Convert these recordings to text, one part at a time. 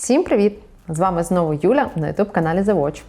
Всім привіт! З вами знову Юля на youtube каналі The Watch.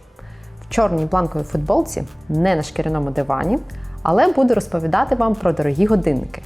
В чорній бланковій футболці, не на шкіряному дивані, але буду розповідати вам про дорогі годинники.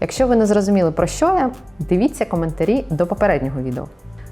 Якщо ви не зрозуміли про що я, дивіться коментарі до попереднього відео.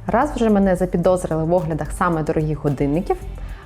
Раз вже мене запідозрили в оглядах саме дорогих годинників,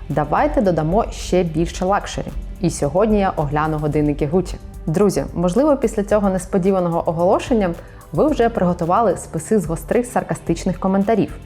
давайте додамо ще більше лакшері. І сьогодні я огляну годинники Gucci. Друзі, можливо, після цього несподіваного оголошення ви вже приготували списи з гострих саркастичних коментарів,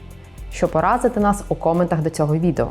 щоб поразити нас у коментах до цього відео.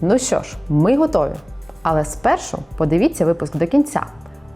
Ну що ж, ми готові. Але спершу подивіться випуск до кінця.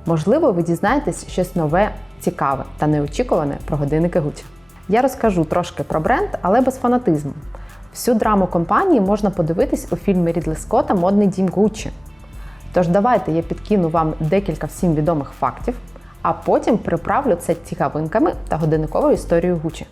Можливо, ви дізнаєтесь щось нове, цікаве та неочікуване про годинники Gucci. Я розкажу трошки про бренд, але без фанатизму. Всю драму компанії можна подивитись у фільмі Рідлі Скотта Модний дім Гуччі. Тож давайте я підкину вам декілька всім відомих фактів, а потім приправлю це цікавинками та годинниковою історією Гуччі.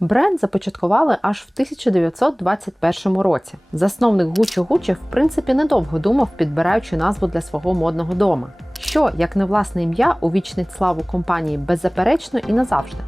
Бренд започаткували аж в 1921 році. Засновник Гуччі Гуччі в принципі недовго думав, підбираючи назву для свого модного дома. Що, як не власне ім'я, увічнить славу компанії беззаперечно і назавжди.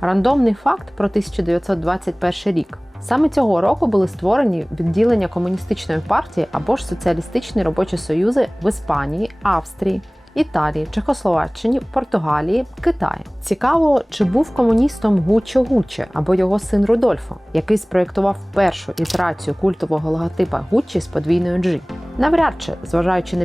Рандомний факт про 1921 рік. Саме цього року були створені відділення комуністичної партії або ж соціалістичні робочі союзи в Іспанії, Австрії, Італії, Чехословаччині, Португалії, Китаї. Цікаво, чи був комуністом Гуччо Гуччі або його син Рудольфо, який спроєктував першу ітерацію культового логотипа Гуччі з подвійною G. Навряд чи, зважаючи на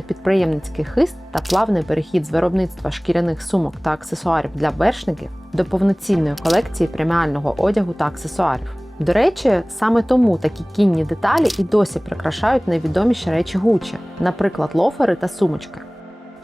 підприємницький хист та плавний перехід з виробництва шкіряних сумок та аксесуарів для вершників до повноцінної колекції преміального одягу та аксесуарів. До речі, саме тому такі кінні деталі і досі прикрашають найвідоміші речі Гуччі, наприклад, лофери та сумочки.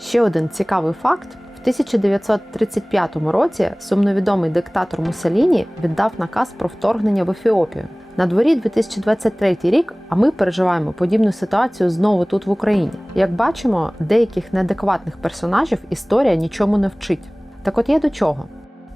Ще один цікавий факт: в 1935 році сумновідомий диктатор Муссоліні віддав наказ про вторгнення в Ефіопію. На дворі 2023 рік, а ми переживаємо подібну ситуацію знову тут в Україні. Як бачимо, деяких неадекватних персонажів історія нічому не вчить. Так от є до чого.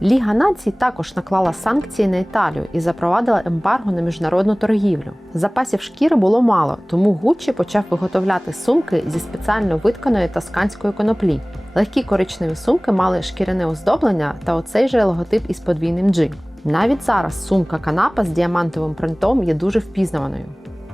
Ліга націй також наклала санкції на Італію і запровадила ембарго на міжнародну торгівлю. Запасів шкіри було мало, тому Гуччі почав виготовляти сумки зі спеціально витканої тосканської коноплі. Легкі коричневі сумки мали шкіряне оздоблення та оцей же логотип із подвійним G. Навіть зараз сумка канапа з діамантовим принтом є дуже впізнаваною.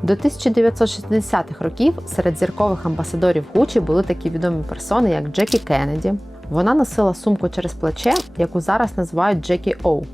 До 1960-х років серед зіркових амбасадорів Гуччі були такі відомі персони, як Джекі Кеннеді. Вона носила сумку через плече, яку зараз називають Джекі Оу.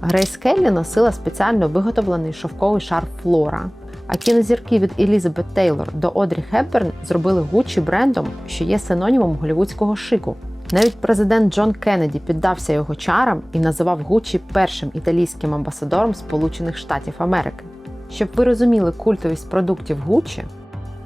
Грейс Келлі носила спеціально виготовлений шовковий шарф Флора. А кінозірки від Елізабет Тейлор до Одрі Хепберн зробили Гуччі брендом, що є синонімом голівудського шику. Навіть президент Джон Кеннеді піддався його чарам і називав Гуччі першим італійським амбасадором Сполучених Штатів Америки. Щоб ви розуміли культовість продуктів Гуччі,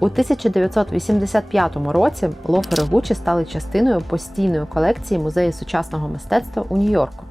у 1985 році лофери Гуччі стали частиною постійної колекції музею сучасного мистецтва у Нью-Йорку.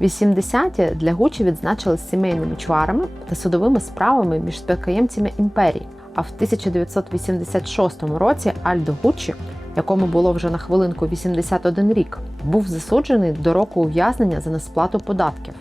80-ті для Гуччі відзначили сімейними чварами та судовими справами між спадкоємцями імперії. А в 1986 році Альдо Гуччі, якому було вже на хвилинку 81 рік, був засуджений до року ув'язнення за несплату податків.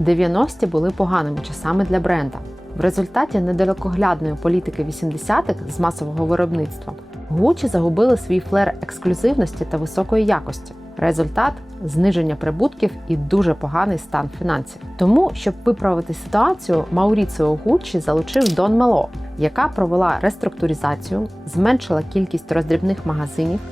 90-ті були поганими часами для бренда. В результаті недалекоглядної політики 80-х з масового виробництва Гуччі загубили свій флер ексклюзивності та високої якості. Результат зниження прибутків і дуже поганий стан фінансів. Тому, щоб виправити ситуацію, Мауріціо Гуччі залучив Дон Мело, яка провела реструктуризацію, зменшила кількість роздрібних магазинів,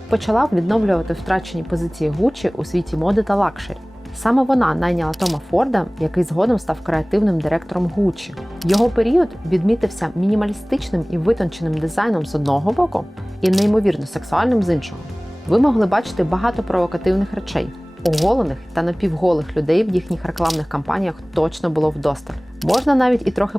почала відновлювати втрачені позиції Гуччі у світі моди та лакшері. Саме вона найняла Тома Форда, який згодом став креативним директором Гуччі. Його період відмітився мінімалістичним і витонченим дизайном з одного боку і неймовірно сексуальним з іншого. Ви могли бачити багато провокативних речей. Оголених та напівголих людей в їхніх рекламних кампаніях точно було вдосталь. Можна навіть і трохи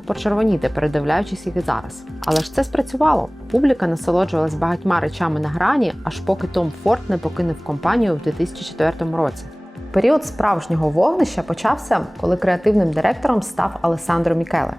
почервоніти, передивляючись їх зараз. Але ж це спрацювало. Публіка насолоджувалась багатьма речами на грані, аж поки Том Форд не покинув компанію в 2004 році. Період справжнього вогнища почався, коли креативним директором став Алесандро Мікеле.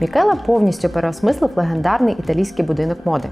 Мікеле повністю переосмислив легендарний італійський будинок моди.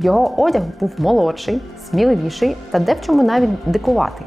Його одяг був молодший, сміливіший та де в чому навіть дикуватий.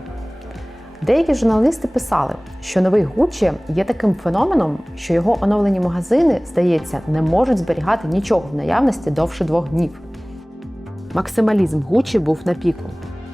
Деякі журналісти писали, що новий Гуччі є таким феноменом, що його оновлені магазини, здається, не можуть зберігати нічого в наявності довше двох днів. Максималізм Гуччі був на піку.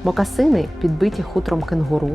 Мокасини, підбиті хутром кенгуру,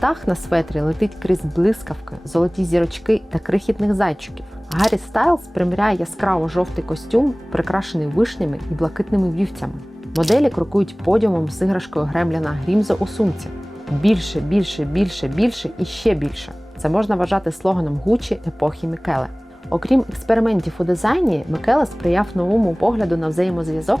птах на светрі летить крізь блискавки, золоті зірочки та крихітних зайчиків. Гаррі Стайлз приміряє яскраво жовтий костюм, прикрашений вишнями і блакитними вівцями. Моделі крокують подіумом з іграшкою Гремляна Грімзо у сумці. Більше, більше, більше, більше і ще більше. Це можна вважати слоганом Гучі епохи Мікеле. Окрім експериментів у дизайні, Микела сприяв новому погляду на взаємозв'язок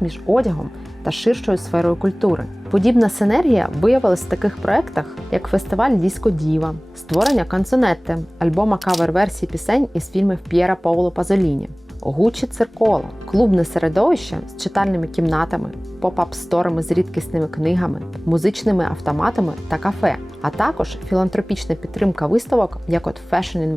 між одягом та ширшою сферою культури. Подібна синергія виявилась в таких проєктах, як фестиваль Діско Діва, створення канцонетте, альбома кавер-версій пісень із фільмів П'єра Пауло Пазоліні, Гуччі Цирколо, клубне середовище з читальними кімнатами, поп-ап-сторами з рідкісними книгами, музичними автоматами та кафе, а також філантропічна підтримка виставок, як от Fashion in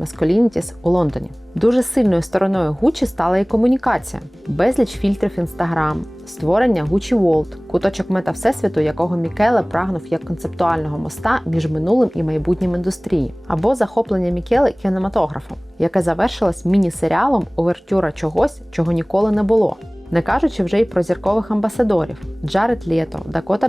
Masculinities у Лондоні. Дуже сильною стороною Гуччі стала і комунікація, безліч фільтрів Instagram, створення Gucci World, куточок мета всесвіту, якого Мікеле прагнув як концептуального моста між минулим і майбутнім індустрії, або захоплення Мікеле кінематографом, яке завершилось міні-серіалом овертюра чогось, чого ніколи не було. Не кажучи вже й про зіркових амбасадорів Джаред Лєто, Дакота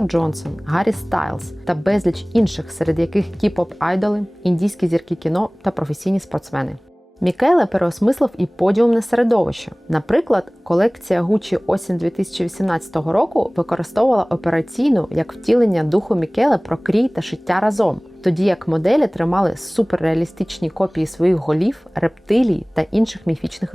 Джонсон, Гаррі Стайлз та безліч інших, серед яких кіп-оп айдоли, індійські зірки кіно та професійні спортсмени. Мікеле переосмислив і подіумне середовище. Наприклад, колекція Gucci осінь 2018 року використовувала операційну як втілення духу Мікеле про крій та шиття разом, тоді як моделі тримали суперреалістичні копії своїх голів, рептилій та інших міфічних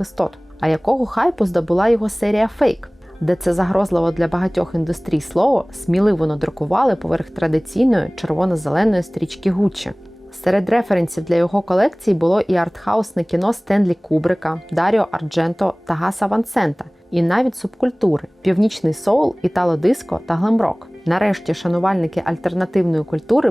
істот. А якого хайпу здобула його серія фейк, де це загрозливо для багатьох індустрій слово сміливо надрукували поверх традиційної червоно-зеленої стрічки Гуччі. Серед референсів для його колекції було і артхаусне кіно Стенлі Кубрика, Даріо Ардженто та Гаса Ван Сента, і навіть субкультури північний соул, італо-диско та глемрок. Нарешті шанувальники альтернативної культури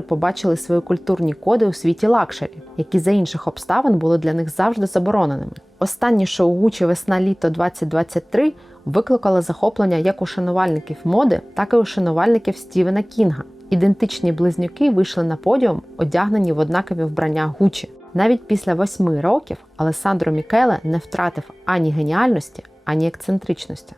побачили свої культурні коди у світі лакшері, які за інших обставин були для них завжди забороненими. Останнє шоу Гучі весна-літо 2023 викликало захоплення як у шанувальників моди, так і у шанувальників Стівена Кінга. Ідентичні близнюки вийшли на подіум, одягнені в однакові вбрання Гучі. Навіть після восьми років Алесандро Мікеле не втратив ані геніальності, ані ексцентричності.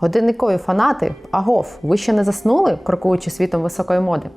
Годинникові фанати, агов, ви ще не заснули, крокуючи світом високої моди?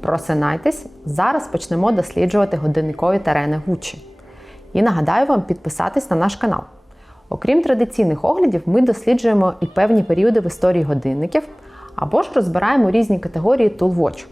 Просинайтесь, зараз почнемо досліджувати годинникові терени Гуччі. І нагадаю вам підписатись на наш канал. Окрім традиційних оглядів, ми досліджуємо і певні періоди в історії годинників, або ж розбираємо різні категорії Tool Watch.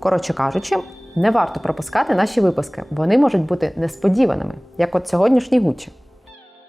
Коротше кажучи, не варто пропускати наші випуски, вони можуть бути несподіваними, як от сьогоднішній Гуччі.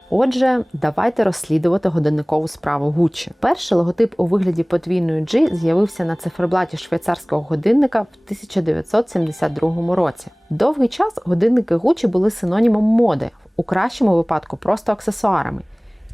Отже, давайте розслідувати годинникову справу Гуччі. Перший логотип у вигляді подвійної G з'явився на циферблаті швейцарського годинника в 1972 році. Довгий час годинники Гуччі були синонімом моди, у кращому випадку просто аксесуарами,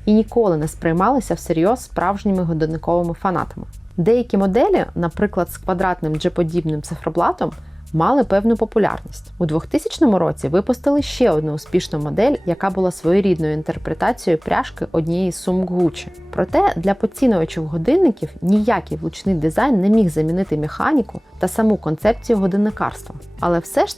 і ніколи не сприймалися всерйоз справжніми годинниковими фанатами. Деякі моделі, наприклад, з квадратним G-подібним циферблатом, мали певну популярність. У 2000 році випустили ще одну успішну модель, яка була своєрідною інтерпретацією пряжки однієї з сумок Gucci. Проте для поцінювачів годинників ніякий влучний дизайн не міг замінити механіку та саму концепцію годинникарства. Але все ж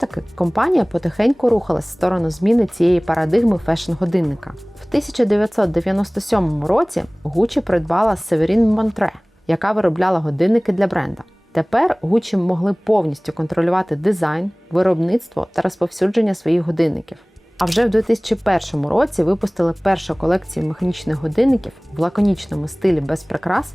таки компанія потихеньку рухалась в сторону зміни цієї парадигми фешн-годинника. В 1997 році Gucci придбала Severin Montre, яка виробляла годинники для бренда. Тепер Gucci могли повністю контролювати дизайн, виробництво та розповсюдження своїх годинників. А вже в 2001 році випустили першу колекцію механічних годинників в лаконічному стилі без прикрас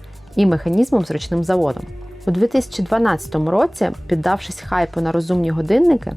і механізмом з ручним заводом. У 2012 році, піддавшись хайпу на розумні годинники,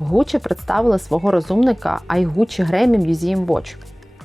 Gucci представили свого розумника iGucci Grammy Museum Watch.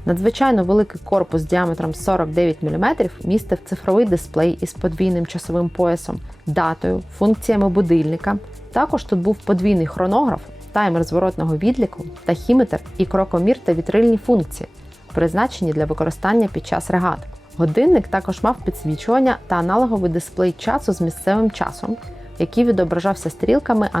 Надзвичайно великий корпус діаметром 49 мм містив цифровий дисплей із подвійним часовим поясом, датою, функціями будильника. Також тут був подвійний хронограф, таймер зворотного відліку, тахіметр і крокомір та вітрильні функції, призначені для використання під час регат. Годинник також мав підсвічування та аналоговий дисплей часу з місцевим часом, який відображався стрілками, а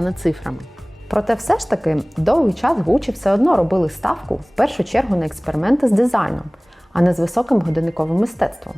не цифрами. Проте все ж таки довгий час Gucci все одно робили ставку в першу чергу на експерименти з дизайном, а не з високим годинниковим мистецтвом.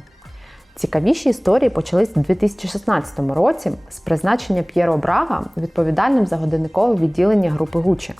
Цікавіші історії почались у 2016 році з призначення П'єро Брага відповідальним за годинникове відділення групи Gucci.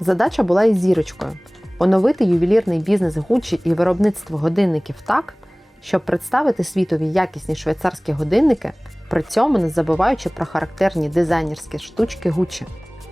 Задача була із зірочкою оновити ювелірний бізнес Gucci і виробництво годинників так, щоб представити світові якісні швейцарські годинники, при цьому не забуваючи про характерні дизайнерські штучки Gucci.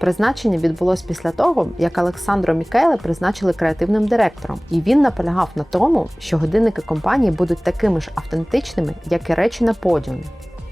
Призначення відбулось після того, як Олександро Мікеле призначили креативним директором, і він наполягав на тому, що годинники компанії будуть такими ж автентичними, як і речі на подіумі.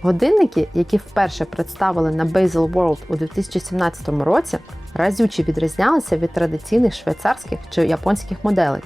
Годинники, які вперше представили на Basil World у 2017 році, разюче відрізнялися від традиційних швейцарських чи японських моделей.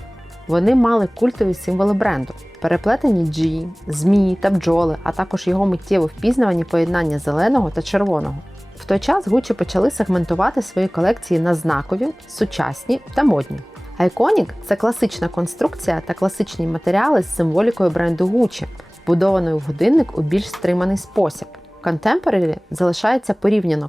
Вони мали культові символи бренду: переплетені G, змії та бджоли, а також його миттєво впізнавані поєднання зеленого та червоного. В той час Gucci почали сегментувати свої колекції на знакові, сучасні та модні. Iconic – це класична конструкція та класичні матеріали з символікою бренду Gucci, вбудованою в годинник у більш стриманий спосіб. Contemporary залишається порівняно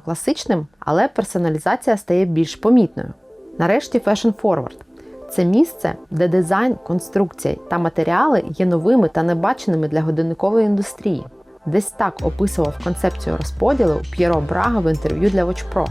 класичним, але персоналізація стає більш помітною. Нарешті Fashion Forward – це місце, де дизайн, конструкція та матеріали є новими та небаченими для годинникової індустрії. Десь так описував концепцію розподілу П'єро Брага в інтерв'ю для Watch Pro.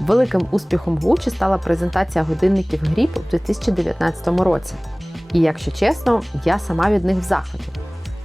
Великим успіхом Gucci стала презентація годинників Grip у 2019 році. І якщо чесно, я сама від них в захваті.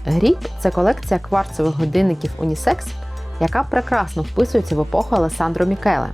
Grip – це колекція кварцевих годинників Unisex, яка прекрасно вписується в епоху Алесандро Мікеле.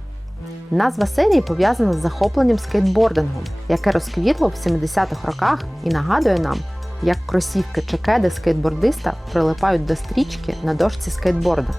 Назва серії пов'язана з захопленням скейтбордингом, яке розквітло в 70-х роках і нагадує нам, як кросівки чи кеди скейтбордиста прилипають до стрічки на дошці скейтборда.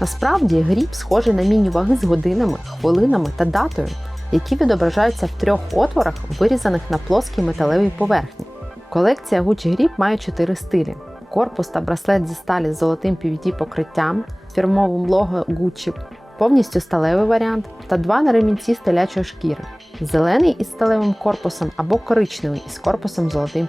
Насправді гріб схожий на міні-ваги з годинами, хвилинами та датою, які відображаються в трьох отворах, вирізаних на плоскій металевій поверхні. Колекція Gucci Grip має чотири стилі: корпус та браслет зі сталі з золотим PVD покриттям, фірмовим лого Gucci, повністю сталевий варіант та два на ремінці з телячої шкіри: зелений із сталевим корпусом або коричневий із корпусом золотим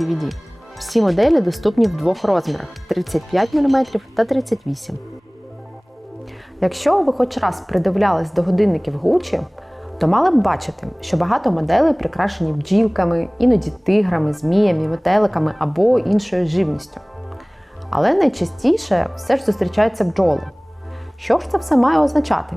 PVD. Всі моделі доступні в двох розмірах 35 мм та 38 Якщо ви хоч раз придивлялись до годинників Gucci, то мали б бачити, що багато моделей прикрашені бджілками, іноді тиграми, зміями, метеликами або іншою живністю. Але найчастіше все ж зустрічаються бджоли. Що ж це все має означати?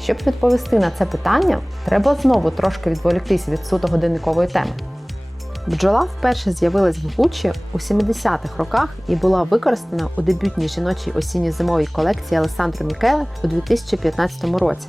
Щоб відповісти на це питання, треба знову трошки відволіктись від суто годинникової теми. Бджола вперше з'явилась в Гуччі у 70-х роках і була використана у дебютній жіночій осінньо-зимовій колекції Алесандро Мікеле у 2015 році.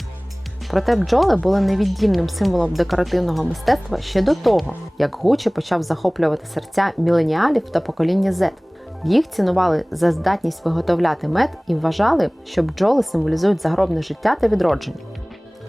Проте бджоли були невіддільним символом декоративного мистецтва ще до того, як Гуччі почав захоплювати серця міленіалів та покоління Z. Їх цінували за здатність виготовляти мед і вважали, що бджоли символізують загробне життя та відродження.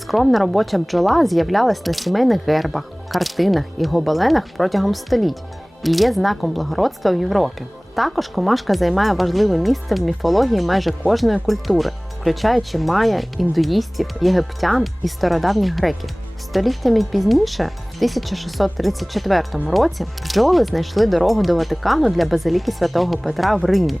Скромна робоча бджола з'являлась на сімейних гербах, картинах і гобеленах протягом століть і є знаком благородства в Європі. Також комашка займає важливе місце в міфології майже кожної культури, включаючи майя, індуїстів, єгиптян і стародавніх греків. Століттями пізніше, 1634 році, бджоли знайшли дорогу до Ватикану для базиліки святого Петра в Римі.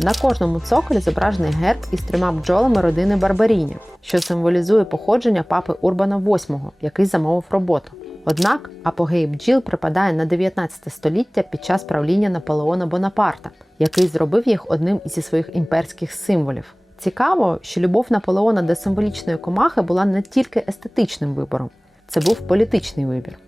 На кожному цоколі зображений герб із трьома бджолами родини Барбаріні, що символізує походження папи Урбана VIII, який замовив роботу. Однак апогей бджіл припадає на 19 століття під час правління Наполеона Бонапарта, який зробив їх одним із своїх імперських символів. Цікаво, що любов Наполеона до символічної комахи була не тільки естетичним вибором, це був політичний вибір.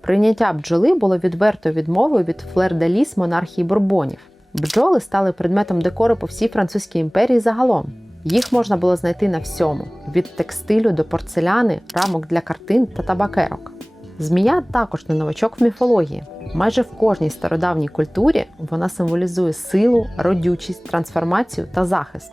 Прийняття бджоли було відвертою відмовою від флер-де-ліс монархії бурбонів. Бджоли стали предметом декору по всій Французькій імперії загалом. Їх можна було знайти на всьому: від текстилю до порцеляни, рамок для картин та табакерок. Змія також не новачок в міфології. Майже в кожній стародавній культурі вона символізує силу, родючість, трансформацію та захист.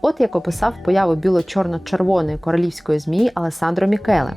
От як описав появу біло-чорно-червоної королівської змії Алесандро Мікеле.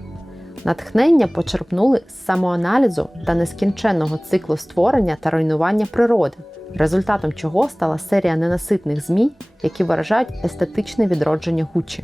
Натхнення почерпнули з самоаналізу та нескінченного циклу створення та руйнування природи, результатом чого стала серія ненаситних змій, які виражають естетичне відродження Гуччі.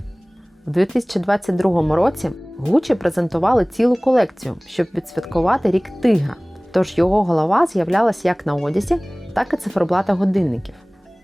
У 2022 році Гуччі презентували цілу колекцію, щоб відсвяткувати рік тигра. Тож його голова з'являлася як на одязі, так і циферблата годинників.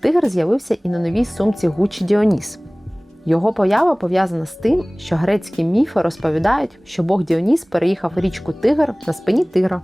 Тигр з'явився і на новій сумці Гуччі Діоніс. Його поява пов'язана з тим, що грецькі міфи розповідають, що Бог Діоніс переїхав річку Тигр на спині тигра.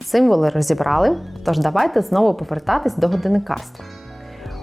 Символи розібрали, тож давайте знову повертатись до годинникарства.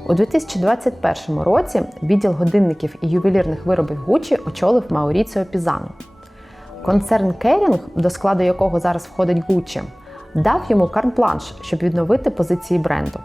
У 2021 році відділ годинників і ювелірних виробів Gucci очолив Мауріціо Пізано. Концерн Керінг, до складу якого зараз входить Gucci, дав йому карт-бланш, щоб відновити позиції бренду.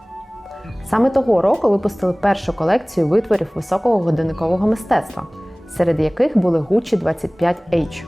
Саме того року випустили першу колекцію витворів високого годинникового мистецтва, серед яких були Gucci 25H.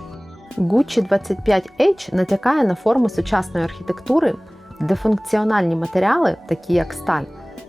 Gucci 25H натякає на форму сучасної архітектури, де функціональні матеріали, такі як сталь,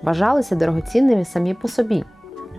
вважалися дорогоцінними самі по собі.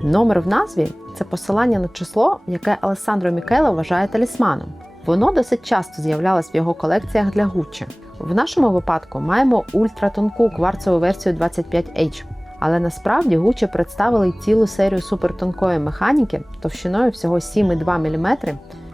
Номер в назві це посилання на число, яке Алессандро Мікеле вважає талісманом. Воно досить часто з'являлось в його колекціях для Gucci. В нашому випадку маємо ультратонку кварцеву версію 25H. Але насправді Gucci представили цілу серію супертонкої механіки товщиною всього 7,2 мм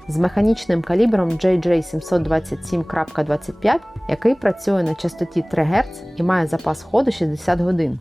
з механічним калібром JJ727.25, який працює на частоті 3 Гц і має запас ходу 60 годин.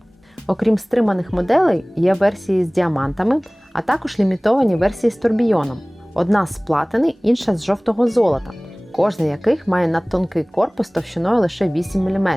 Окрім стриманих моделей, є версії з діамантами, а також лімітовані версії з турбійоном. Одна з платини, інша з жовтого золота, кожна яких має надтонкий корпус товщиною лише 8 мм.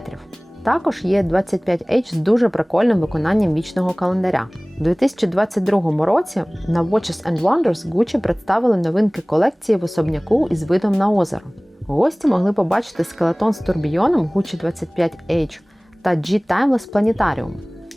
Також є 25H з дуже прикольним виконанням вічного календаря. У 2022 році на Watches and Wonders Gucci представили новинки колекції в особняку із видом на озеро. Гості могли побачити скелетон з турбійоном Gucci 25H та G-Timeless Planetarium.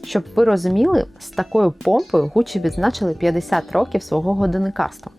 Щоб ви розуміли, з такою помпою Gucci відзначили 50 років свого годинникарства.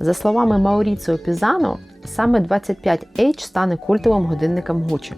За словами Мауріціо Пізано, саме 25H стане культовим годинником Gucci.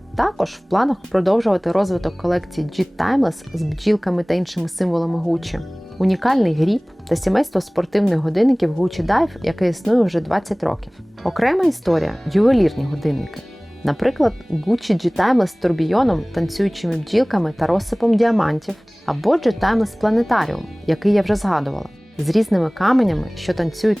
Також в планах продовжувати розвиток колекції G-Timeless з бджілками та іншими символами Gucci, унікальний гріб та сімейство спортивних годинників Gucci Dive, яке існує вже 20 років. Окрема історія ювелірні годинники. Наприклад, Gucci G-Timeless з турбійоном, танцюючими бджілками та розсипом діамантів, або G-Timeless Planetarium, який я вже згадувала, з різними каменями, що танцюють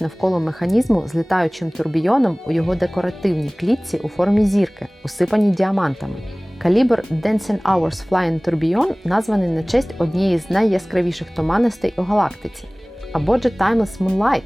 навколо механізму з літаючим турбійоном у його декоративній клітці у формі зірки, усипаній діамантами. Калібр Dancing Hours Flying Tourbillon названий на честь однієї з найяскравіших туманностей у галактиці, або G-Timeless Moonlight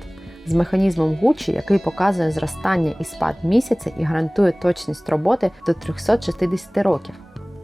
з механізмом Gucci, який показує зростання і спад місяця і гарантує точність роботи до 360 років.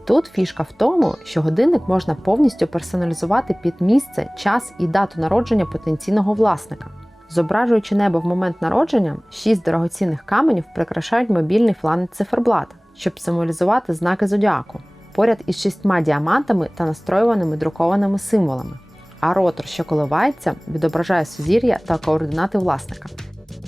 Тут фішка в тому, що годинник можна повністю персоналізувати під місце, час і дату народження потенційного власника. Зображуючи небо в момент народження, шість дорогоцінних каменів прикрашають мобільний фланець циферблата, щоб символізувати знаки зодіаку, поряд із шістьма діамантами та настроюваними друкованими символами. А ротор, що коливається, відображає сузір'я та координати власника.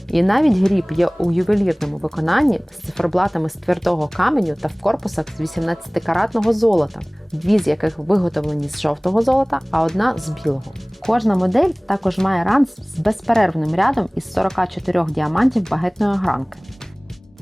І навіть гріб є у ювелірному виконанні з циферблатами з твердого каменю та в корпусах з 18-каратного золота, дві з яких виготовлені з жовтого золота, а одна з білого. Кожна модель також має ранц з безперервним рядом із 44 діамантів багетної гранки.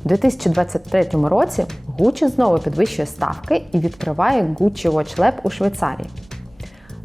У 2023 році Gucci знову підвищує ставки і відкриває Gucci Watch Lab у Швейцарії.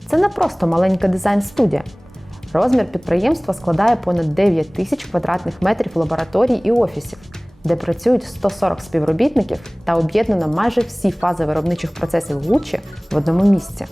Це не просто маленька дизайн-студія. Розмір підприємства складає понад 9 тисяч квадратних метрів лабораторій і офісів, де працюють 140 співробітників та об'єднано майже всі фази виробничих процесів Gucci в одному місці.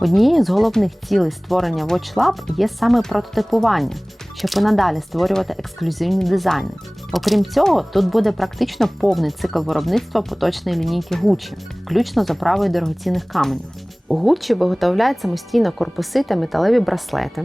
Однією з головних цілей створення Watch Lab є саме прототипування, щоб і надалі створювати ексклюзивні дизайни. Окрім цього, тут буде практично повний цикл виробництва поточної лінійки Gucci, включно з оправою дорогоцінних каменів. У Gucci виготовляють самостійно корпуси та металеві браслети.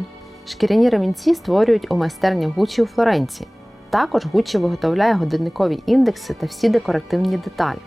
Шкіряні ремінці створюють у майстерні Gucci у Флоренції. Також Gucci виготовляє годинникові індекси та всі декоративні деталі.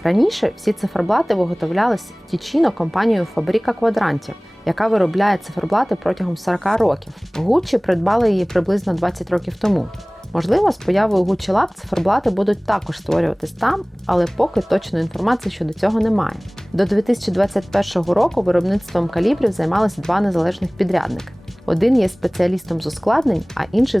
Раніше всі циферблати виготовлялись в Тічіно компанією Фабріка Квадрантів, яка виробляє циферблати протягом 40 років. Gucci придбали її приблизно 20 років тому. Можливо, з появою Gucci Lab циферблати будуть також створюватись там, але поки точної інформації щодо цього немає. До 2021 року виробництвом калібрів займалися два незалежних підрядники. Один є спеціалістом з ускладнень, а інший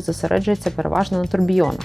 зосереджується переважно на турбійонах.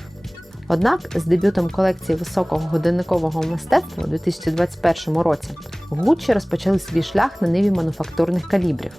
Однак з дебютом колекції високого годинникового мистецтва у 2021 році Gucci розпочали свій шлях на ниві мануфактурних калібрів.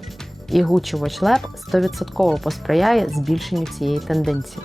І Gucci Watch Lab 100% посприяє збільшенню цієї тенденції.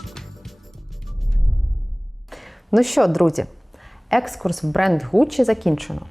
Ну що, друзі, екскурс в бренд Gucci закінчено.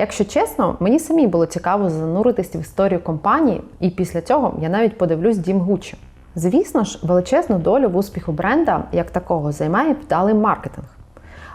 Якщо чесно, мені самі було цікаво зануритися в історію компанії, і після цього я навіть подивлюсь дім Gucci. Звісно ж, величезну долю в успіху бренда як такого займає вдалий маркетинг.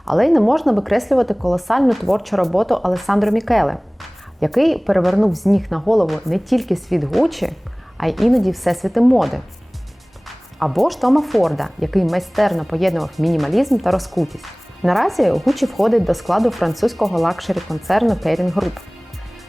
Але й не можна викреслювати колосальну творчу роботу Алесандро Мікеле, який перевернув з ніг на голову не тільки світ Гуччі, а й іноді всесвіти моди. Або ж Тома Форда, який майстерно поєднував мінімалізм та розкутість. Наразі Гуччі входить до складу французького лакшері концерну Kering Group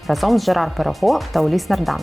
разом з Жерар Перого та Уліс Нардан.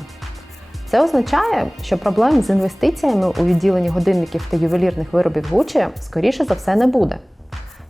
Це означає, що проблем з інвестиціями у відділенні годинників та ювелірних виробів Gucci скоріше за все не буде.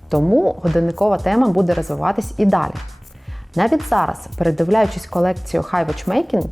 Тому годинникова тема буде розвиватись і далі. Навіть зараз, передивляючись колекцію High Watchmaking,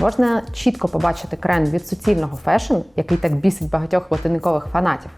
можна чітко побачити крен від суцільного фешн, який так бісить багатьох годинникових фанатів,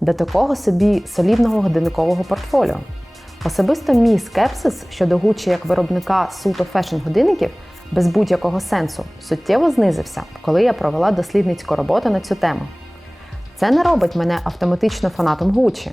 до такого собі солідного годинникового портфоліо. Особисто мій скепсис щодо Gucci як виробника суто фешн годинників без будь-якого сенсу суттєво знизився, коли я провела дослідницьку роботу на цю тему. Це не робить мене автоматично фанатом Gucci.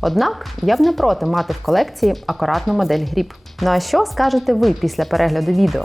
Однак я б не проти мати в колекції акуратну модель гріб. Ну а що скажете ви після перегляду відео?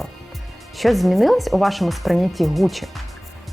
Щось змінилось у вашому сприйнятті Gucci?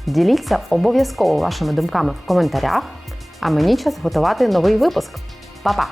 Діліться обов'язково вашими думками в коментарях, а мені час готувати новий випуск. Па-па!